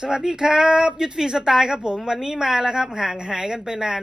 สวัสดีครับยุทธฟีสไตล์ครับผมวันนี้มาแล้วครับ ห่างหายกันไปนาน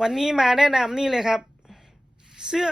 วันนี้มาแนะนำนี่เลยครับ เสื้อ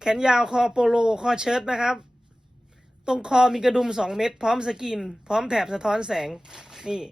แขนยาวคอโปโลคอเชิ้ตนะครับ ตรงคอมีกระดุมสองเม็ดพร้อมสกิน พร้อมแถบสะท้อนแสงนี่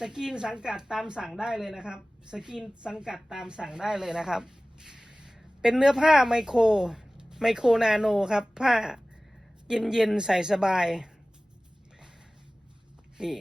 สกินสังกัดตามสั่งได้เลยนะครับ สกินสังกัดตามสั่งได้เลยนะครับ เป็นเนื้อผ้าไมโครไมโครนาโนครับ ผ้าเย็นๆใส่สบาย นี่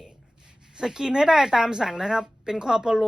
สกินให้ได้ตามสั่งนะครับ เป็นคอโปโล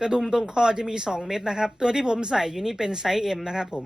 กระดุมตรงคอจะมีสองเม็ดนะครับ ตัวที่ผมใส่อยู่นี่เป็นไซส์เอ็มนะครับผม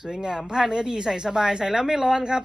สวยงามผ้าเนื้อดีใส่สบายใส่แล้วไม่ร้อนครับ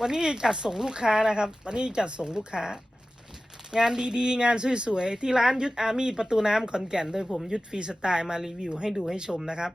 วันนี้จัดส่งลูกค้านะครับ วันนี้จัดส่งลูกค้า งานดีๆ งานสวยๆ ที่ร้านยุทธอาร์มี่ประตูน้ำขอนแก่น โดยผมยุทธฟรีสไตล์มารีวิวให้ดูให้ชมนะครับ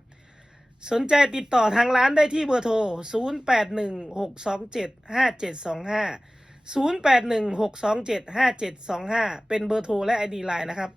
สนใจติดต่อทางร้านได้ที่เบอร์โทร 0816275725 0816275725 เป็นเบอร์โทรและ ID ไลน์นะครับ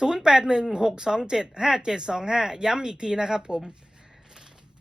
0816275725 ย้ำอีกทีนะครับผม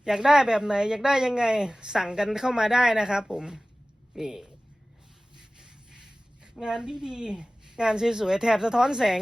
อยากได้แบบไหน อยากได้ยังไงสั่งกันเข้ามาได้นะครับผม นี่ งานดีดีๆงานสวยๆ แถบสะท้อนแสง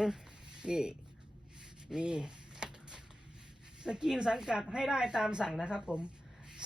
นี่ นี่ สกรีนสังกัดให้ได้ตามสั่งนะครับผม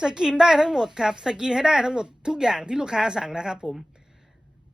สกรีนได้ทั้งหมดครับสกรีนให้ได้ทั้งหมดทุกอย่างที่ลูกค้าสั่งนะครับผม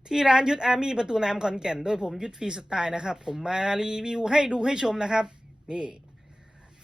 ที่ร้านยุทธอาร์มี่ประตูน้ำขอนแก่น โดยผมยุทธฟรีสไตล์นะครับ ผมมารีวิวให้ดูให้ชมนะครับ นี่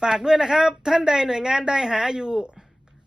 ฝากด้วยนะครับ ท่านใดหน่วยงานใดหาอยู่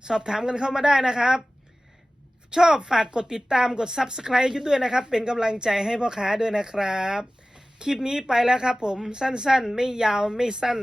สอบถามกันเข้ามาได้นะครับ ชอบฝากกดติดตามกด Subscribe ยุทธด้วยนะครับ เป็นกำลังใจให้พ่อค้าด้วยนะครับ คลิปนี้ไปแล้วครับผมสั้นๆ ไม่ยาวไม่สั้น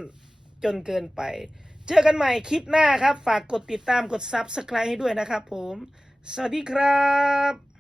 จนเกินไป เจอกันใหม่คลิปหน้าครับ ฝากกดติดตามกด Subscribe ให้ด้วยนะครับผม สวัสดีครับ